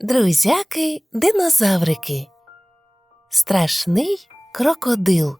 Друзяки динозаврики. Страшний крокодил.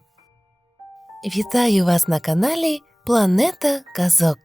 Вітаю вас на каналі Планета Казок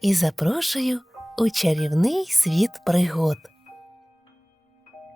і запрошую у чарівний світ пригод.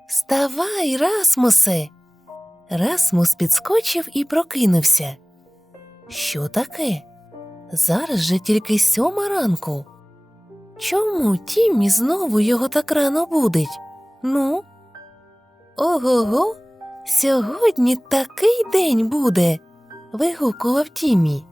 Вставай, Расмусе. Расмус підскочив і прокинувся. Що таке? Зараз же тільки сьома ранку. Чому Тіммі знову його так рано будить? Ну? Ого-го, сьогодні такий день буде. вигукував Тіммі.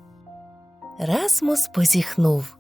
Расмус позіхнув.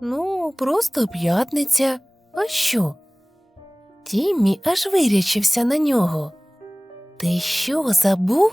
Ну, просто п'ятниця. А що? Тіммі аж вирячився на нього. Ти що забув?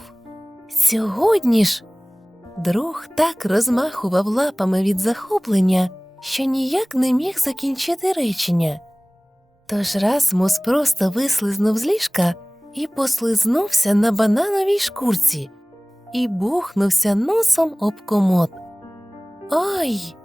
Сьогодні ж. Друг так розмахував лапами від захоплення, що ніяк не міг закінчити речення. Тож Расмус просто вислизнув з ліжка і послизнувся на банановій шкурці і бухнувся носом об комод. Ай!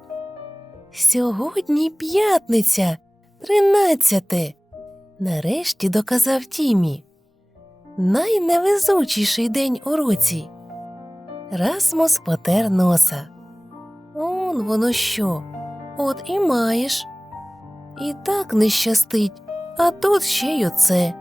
Сьогодні п'ятниця, тринадцяте. Нарешті доказав Тімі. Найневезучіший день у році. Расмус потер носа. Он воно що? От і маєш. І так не щастить, а тут ще й оце.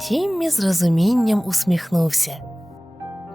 Тіммі з розумінням усміхнувся.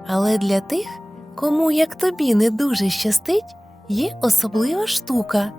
Але для тих, кому як тобі не дуже щастить, є особлива штука.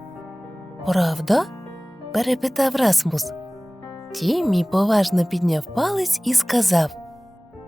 Правда? перепитав Расмус. Тіммі поважно підняв палець і сказав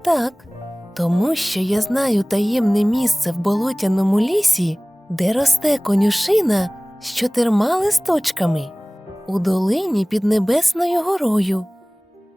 Так, тому що я знаю таємне місце в болотяному лісі, де росте конюшина з чотирма листочками у долині під Небесною горою.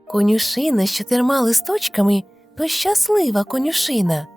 Конюшина з чотирма листочками то щаслива конюшина.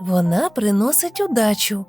Вона приносить удачу.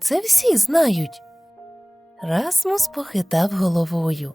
Це всі знають. Расмус похитав головою.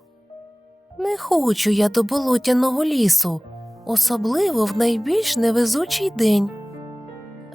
Не хочу я до болотяного лісу, особливо в найбільш невезучий день.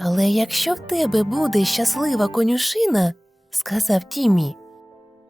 Але якщо в тебе буде щаслива конюшина, сказав Тімі,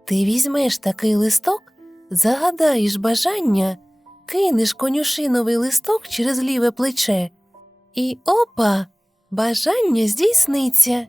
ти візьмеш такий листок, загадаєш бажання, кинеш конюшиновий листок через ліве плече, і опа, бажання здійсниться.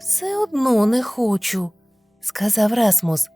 Все одно не хочу, сказав Расмус.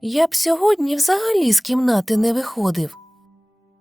Я б сьогодні взагалі з кімнати не виходив.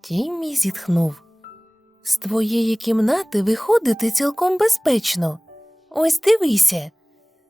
Тіммі зітхнув. З твоєї кімнати виходити цілком безпечно. Ось дивися.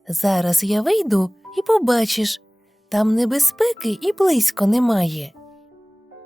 Зараз я вийду і побачиш, там небезпеки і близько немає.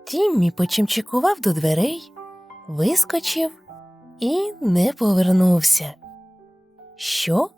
Тіммі почимчикував до дверей, вискочив і не повернувся. Що?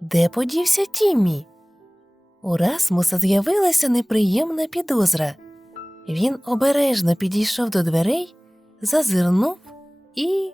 Де подівся Тіммі? У Расмуса з'явилася неприємна підозра. Він обережно підійшов до дверей, зазирнув і.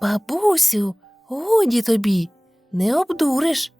Бабусю, годі тобі, не обдуриш.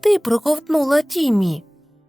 Ти проковтнула Тімі.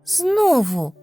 Знову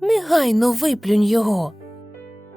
негайно виплюнь його.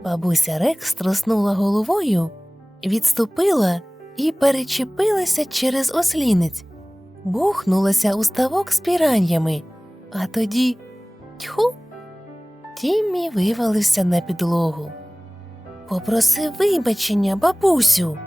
Бабуся Рекс струснула головою, відступила і перечепилася через ослінець, бухнулася у ставок з піраннями, а тоді тьху. Тіммі вивалився на підлогу. Попроси вибачення, бабусю.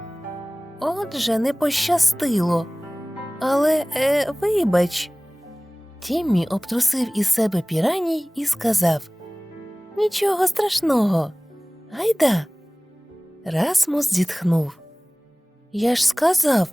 Отже, не пощастило. Але е, вибач. Тіммі обтрусив із себе піраній і сказав Нічого страшного. Гайда. Расмус зітхнув. Я ж сказав,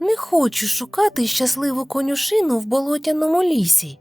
не хочу шукати щасливу конюшину в болотяному лісі.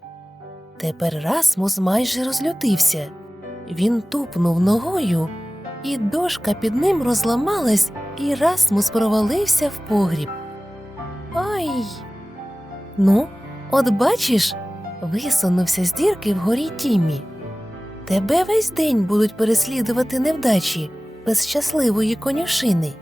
Тепер Расмус майже розлютився. Він тупнув ногою, і дошка під ним розламалась, і Расмус провалився в погріб. Ай. Ну, от бачиш, висунувся з дірки вгорі Тіммі. Тебе весь день будуть переслідувати невдачі без щасливої конюшини.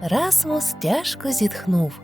Расмус тяжко зітхнув.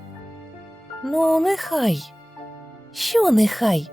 Ну, нехай. Що нехай?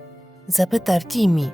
запитав Тіммі.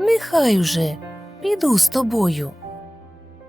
Нехай уже, піду з тобою.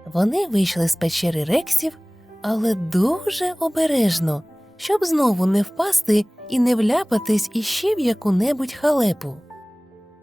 Вони вийшли з печери рексів, але дуже обережно, щоб знову не впасти і не вляпатись іще в яку-небудь халепу.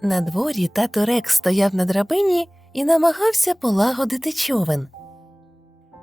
На дворі тато Рекс стояв на драбині і намагався полагодити човен.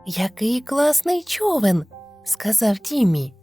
Який класний човен, сказав Тіммі.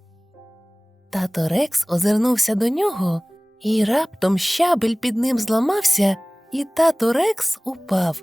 Тато Рекс озирнувся до нього, і раптом щабель під ним зламався, і тато Рекс упав.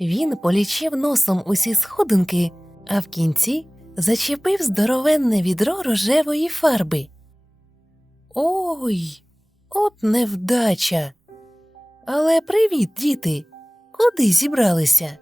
Він полічив носом усі сходинки, а в кінці зачепив здоровенне відро рожевої фарби. Ой, от невдача. Але привіт, діти. Куди зібралися?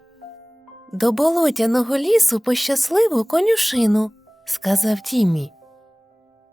До болотяного лісу по щасливу конюшину, сказав Тіммі.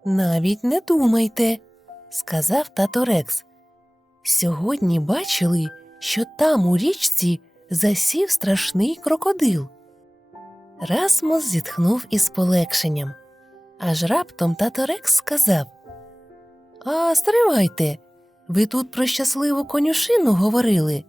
Навіть не думайте, сказав тато Рекс. Сьогодні бачили, що там у річці засів страшний крокодил. Расмус зітхнув із полегшенням. Аж раптом тато Рекс сказав А стривайте, ви тут про щасливу конюшину говорили.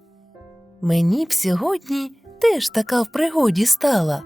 Мені б сьогодні теж така в пригоді стала.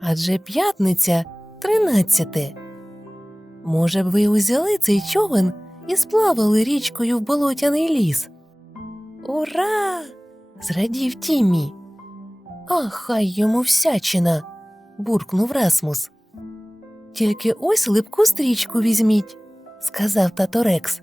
Адже п'ятниця тринадцяте. Може б, ви узяли цей човен і сплавали річкою в болотяний ліс? Ура! зрадів Тіммі. А хай йому всячина. буркнув Расмус. Тільки ось липку стрічку візьміть, сказав тато Рекс.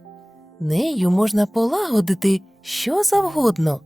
Нею можна полагодити що завгодно.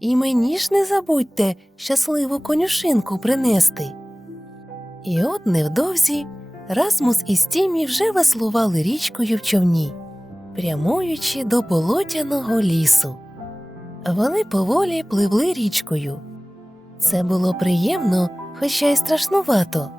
І мені ж не забудьте щасливу конюшинку принести. І от невдовзі Расмус і Стімі вже веслували річкою в човні, прямуючи до болотяного лісу. Вони поволі пливли річкою. Це було приємно, хоча й страшнувато.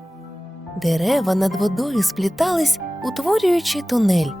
Дерева над водою сплітались, утворюючи тунель.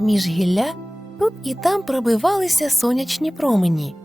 Між гілля тут і там пробивалися сонячні промені.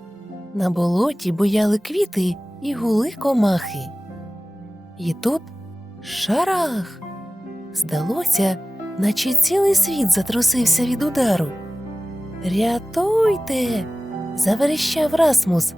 На болоті бояли квіти і гули комахи. І тут шарах. Здалося, наче цілий світ затрусився від удару. Рятуйте. заверещав Расмус.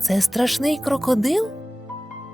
Це страшний крокодил?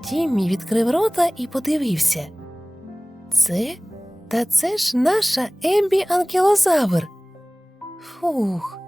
Тіммі відкрив рота і подивився. Це? Та це ж наша Ембі Анкілозавр. Фух,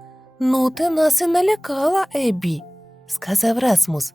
ну ти нас і налякала, Еббі, сказав Расмус.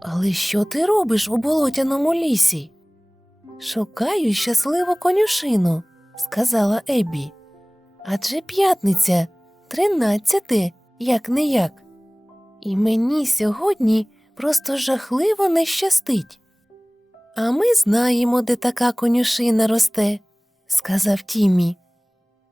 Але що ти робиш у болотяному лісі? Шукаю щасливу конюшину, сказала Еббі. Адже п'ятниця, тринадцяте, як не як. І мені сьогодні просто жахливо не щастить. А ми знаємо, де така конюшина росте, сказав Тіммі.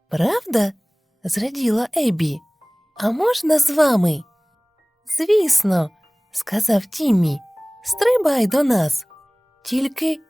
Правда? зраділа Еббі. А можна з вами? Звісно, сказав Тіммі. Стрибай до нас. Тільки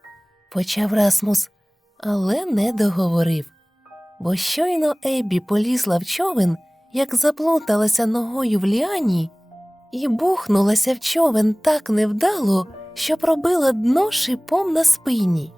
почав Расмус, але не договорив. Бо щойно Еббі полізла в човен, як заплуталася ногою в ліані, і бухнулася в човен так невдало, що пробила дно шипом на спині.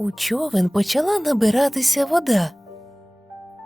У човен почала набиратися вода.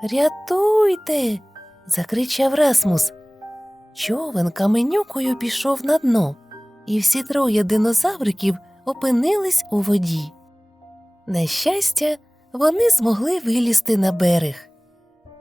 Рятуйте. закричав Расмус. Човен каменюкою пішов на дно, і всі троє динозавриків опинились у воді. На щастя, вони змогли вилізти на берег.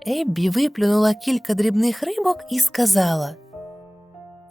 Еббі виплюнула кілька дрібних рибок і сказала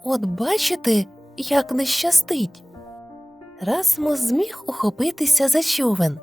От бачите, як не щастить. Расмус зміг ухопитися за човен.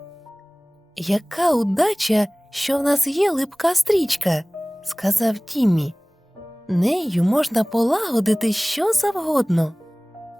Яка удача, що в нас є липка стрічка, сказав Тіммі. Нею можна полагодити що завгодно.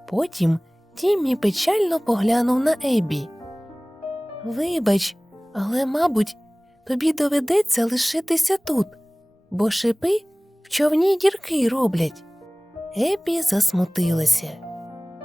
Потім Тіммі печально поглянув на Ебі. Вибач, але, мабуть, тобі доведеться лишитися тут, бо шипи в човні дірки роблять. Ебі засмутилася.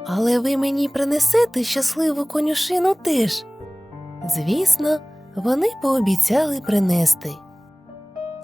Але ви мені принесете щасливу конюшину теж. Звісно, вони пообіцяли принести.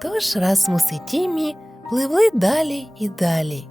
Тож Расмус і Тіммі пливли далі і далі,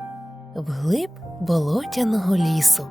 вглиб болотяного лісу.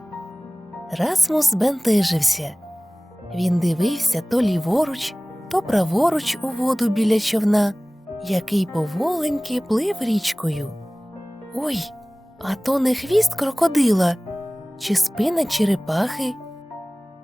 Расмус бентежився. Він дивився то ліворуч, то праворуч у воду біля човна, який поволеньки плив річкою. Ой, а то не хвіст крокодила, чи спина черепахи.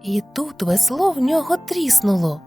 І тут весло в нього тріснуло.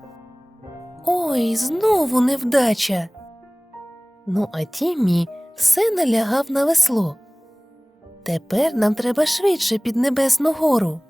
Ой, знову невдача. Ну, а Тіммі все налягав на весло. Тепер нам треба швидше під Небесну гору.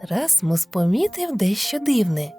Расмус помітив дещо дивне.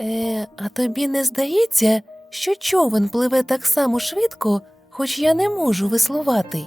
Е, а тобі не здається, що човен пливе так само швидко, хоч я не можу веслувати?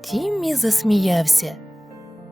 Тіммі засміявся.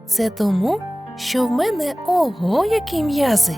Це тому, що в мене ого, які м'язи.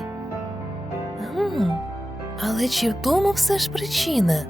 Але чи в тому все ж причина?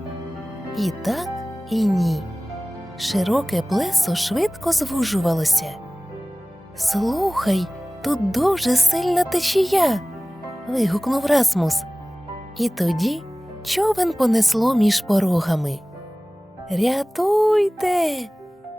І так, і ні. Широке плесо швидко звужувалося. Слухай, тут дуже сильна течія. вигукнув Расмус. І тоді човен понесло між порогами. Рятуйте.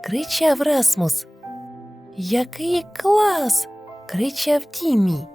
кричав Расмус. Який клас. кричав Тімі.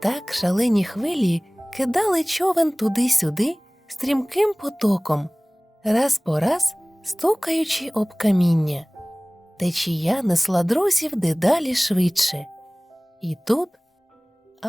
Так шалені хвилі кидали човен туди-сюди стрімким потоком, раз по раз стукаючи об каміння. Течія несла друзів дедалі швидше. І тут а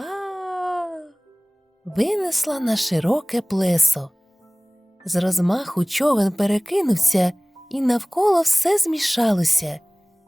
винесла на широке плесо. З розмаху човен перекинувся, і навколо все змішалося,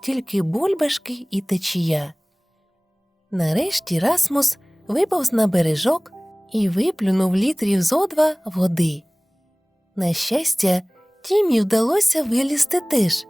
тільки бульбашки і течія. Нарешті Расмус виповз на бережок і виплюнув літрів зо два води. На щастя, Тімі вдалося вилізти теж.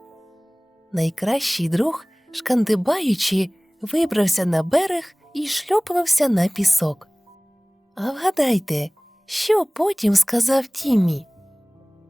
Найкращий друг, шкандибаючи, вибрався на берег і шльопнувся на пісок. А вгадайте, що потім сказав Тімі?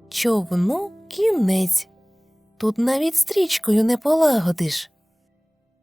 Човну кінець. Тут навіть стрічкою не полагодиш.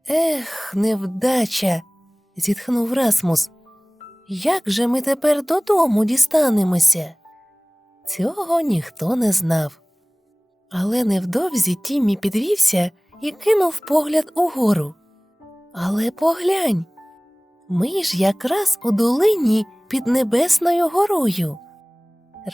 Ех, невдача. зітхнув Расмус. Як же ми тепер додому дістанемося? Цього ніхто не знав. Але невдовзі Тіммі підвівся і кинув погляд угору. Але поглянь ми ж якраз у долині під Небесною горою.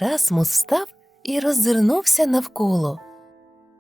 Расмус встав і роззирнувся навколо.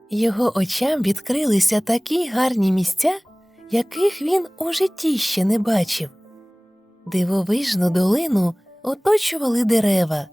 Його очам відкрилися такі гарні місця, яких він у житті ще не бачив. Дивовижну долину оточували дерева,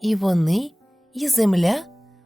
і вони, і земля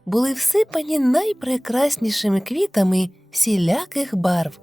були всипані найпрекраснішими квітами всіляких барв.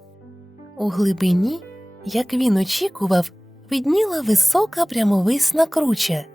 У глибині, як він очікував, видніла висока прямовисна круча.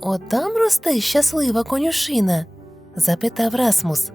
Отам росте щаслива конюшина? запитав Расмус.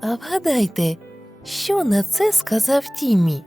А вгадайте, що на це сказав Тіммі?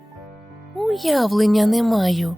Уявлення не маю.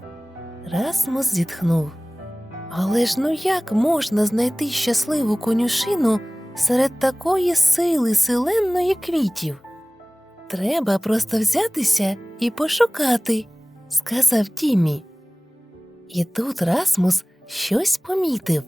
Расмус зітхнув. Але ж ну як можна знайти щасливу конюшину серед такої сили селенної квітів? Треба просто взятися і пошукати, сказав Тіммі. І тут Расмус щось помітив.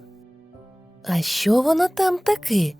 А що воно там таке?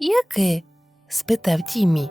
Яке? спитав Тіммі.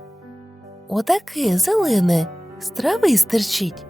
Отаке зелене, з трави стирчить.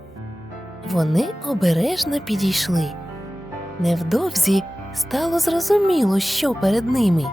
Вони обережно підійшли. Невдовзі стало зрозуміло, що перед ними.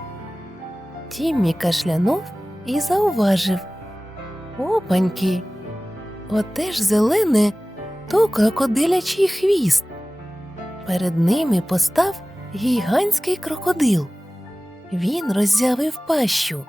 Тіммі кашлянув і зауважив Опаньки, оте ж зелене то крокодилячий хвіст. Перед ними постав гігантський крокодил. Він роззявив пащу.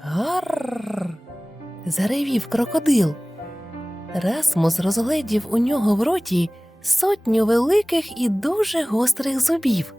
Гарр. заревів крокодил. Расмус розгледів у нього в роті сотню великих і дуже гострих зубів.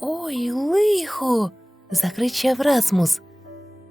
Ой, лихо. закричав Расмус.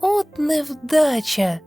От невдача.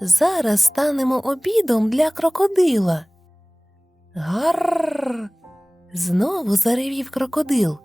Зараз станемо обідом для крокодила. Гарр. знову заревів крокодил.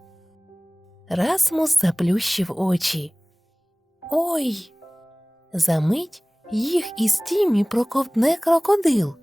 Расмус заплющив очі. Ой. Замить їх із тімі проковтне крокодил,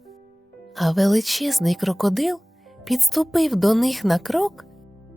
а величезний крокодил підступив до них на крок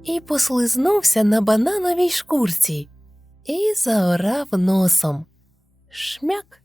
і послизнувся на банановій шкурці і заорав носом. Шмяк.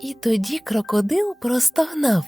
І тоді крокодил простогнав.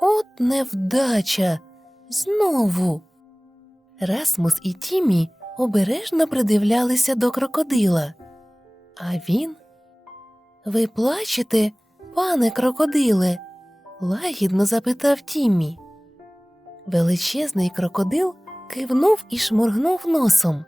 От невдача. Знову. Расмус і Тімі обережно придивлялися до крокодила. А він. Ви плачете, пане крокодиле? лагідно запитав Тіммі. Величезний крокодил кивнув і шморгнув носом.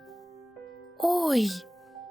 Ой,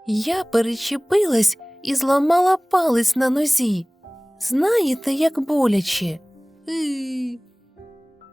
я перечепилась і зламала палець на нозі, знаєте, як боляче.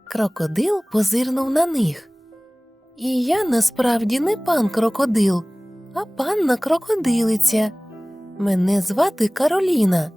Крокодил позирнув на них. І я насправді не пан крокодил, а панна крокодилиця. Мене звати Кароліна.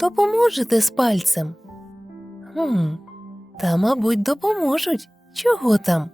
Допоможете з пальцем? Хм, та, мабуть, допоможуть. Чого там?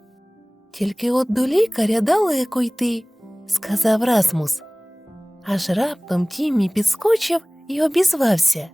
Тільки от до лікаря далеко йти, сказав Расмус. Аж раптом Тіммі підскочив і обізвався.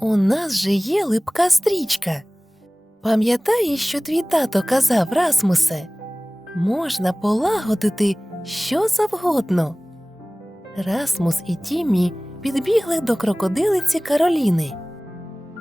У нас же є липка стрічка. Пам'ятаєш, що твій тато казав, Расмусе? Можна полагодити що завгодно. Расмус і Тіммі підбігли до крокодилиці Кароліни.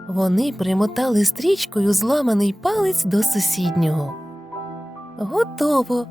Вони примотали стрічкою зламаний палець до сусіднього. Готово,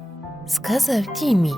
сказав Тіммі.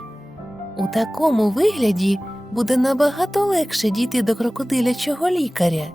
У такому вигляді буде набагато легше дійти до крокодилячого лікаря.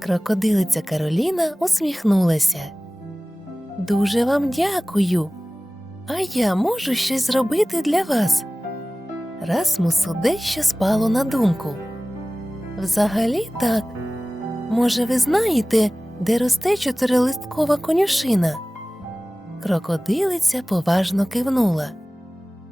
Крокодилиця Кароліна усміхнулася. Дуже вам дякую. А я можу щось зробити для вас. Расмусу дещо спало на думку. Взагалі так. Може, ви знаєте, де росте чотирилисткова конюшина? Крокодилиця поважно кивнула.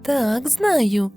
Так, знаю.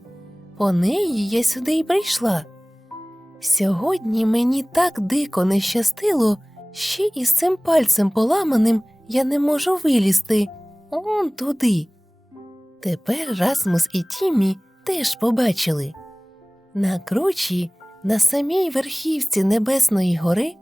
По неї я сюди й прийшла. Сьогодні мені так дико не щастило, ще із цим пальцем поламаним я не можу вилізти он туди. Тепер Расмус і Тімі теж побачили. На кручі, на самій верхівці Небесної гори,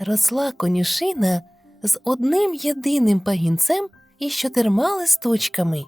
росла конюшина з одним єдиним пагінцем і чотирма листочками.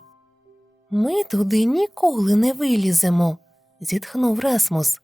Ми туди ніколи не виліземо, зітхнув Расмус.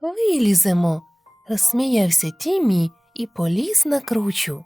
Виліземо, розсміявся Тімі і поліз на кручу.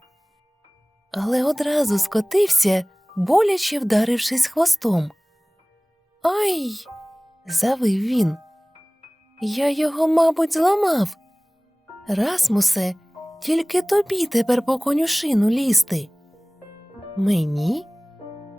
Але одразу скотився, боляче вдарившись хвостом. Ай. Завив він. Я його, мабуть, зламав. Расмусе, тільки тобі тепер по конюшину лізти. Мені?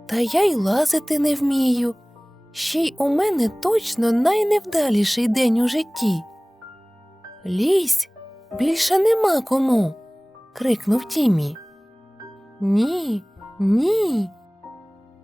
Та я й лазити не вмію. Ще й у мене точно найневдаліший день у житті. Лізь, більше нема кому. крикнув Тімі. Ні, ні.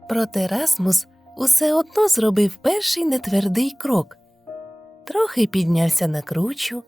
Проте Расмус усе одно зробив перший нетвердий крок. Трохи піднявся на кручу,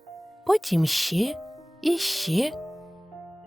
потім ще і ще.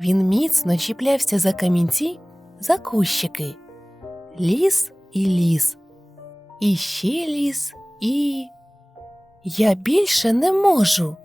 Він міцно чіплявся за камінці, за кущики, ліс і ліс, і ще ліс, і. Я більше не можу.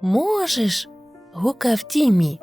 Можеш. гукав Тімі.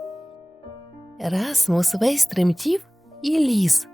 Расмус весь тремтів і ліз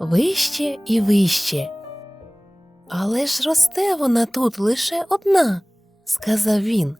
вище і вище. Але ж росте вона тут лише одна, сказав він.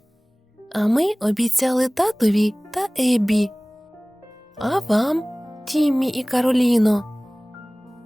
А ми обіцяли татові та Ебі. А вам, Тіммі і Кароліно.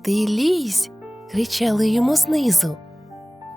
Ти лізь. кричали йому знизу.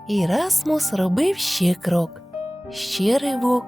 І Расмус робив ще крок, ще ривок.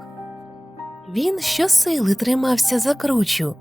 Він щосили тримався за кручу,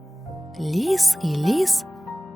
ліс і ліс,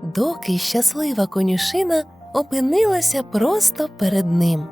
доки щаслива конюшина опинилася просто перед ним.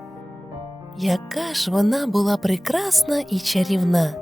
Яка ж вона була прекрасна і чарівна,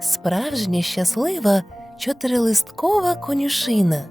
справжня щаслива чотирилисткова конюшина.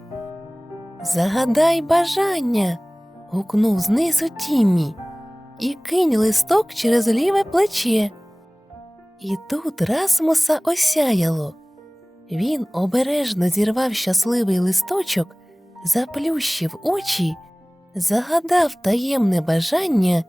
Загадай бажання. гукнув знизу Тіммі, і кинь листок через ліве плече. І тут Расмуса осяяло. Він обережно зірвав щасливий листочок, заплющив очі, загадав таємне бажання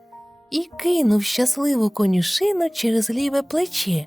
і кинув щасливу конюшину через ліве плече.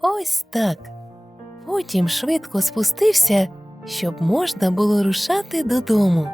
Ось так. Потім швидко спустився, щоб можна було рушати додому.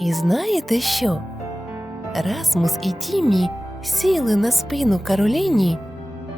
І знаєте що? Расмус і Тімі сіли на спину Кароліні,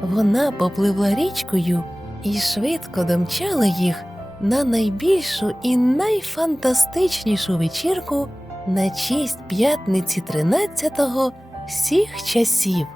вона попливла річкою і швидко домчала їх на найбільшу і найфантастичнішу вечірку на честь п'ятниці 13-го всіх часів.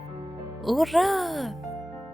Ура!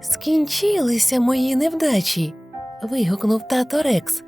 Скінчилися мої невдачі. вигукнув тато Рекс.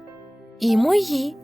І мої,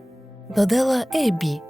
додала Еббі.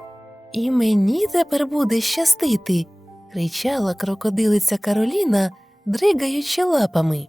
І мені тепер буде щастити, кричала крокодилиця Кароліна, дригаючи лапами.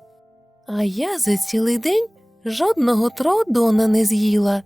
А я за цілий день жодного тродона не з'їла,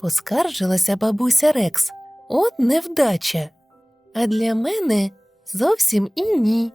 поскаржилася бабуся Рекс. От невдача. А для мене зовсім і ні,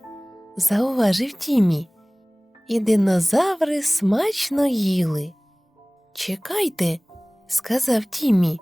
зауважив Тімі. І динозаври смачно їли. Чекайте, сказав Тімі.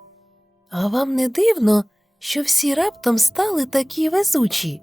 А вам не дивно, що всі раптом стали такі везучі?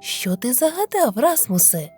Що ти загадав, Расмусе?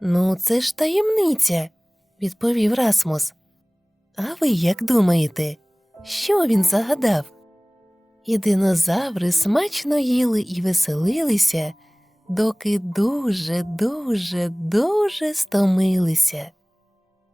Ну, це ж таємниця, відповів Расмус. А ви як думаєте, що він загадав? І динозаври смачно їли і веселилися, доки дуже, дуже, дуже стомилися.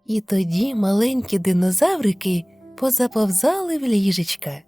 І тоді маленькі динозаврики позаповзали в ліжечка.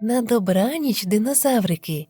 На добраніч, динозаврики,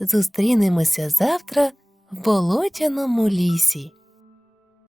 зустрінемося завтра в болотяному лісі.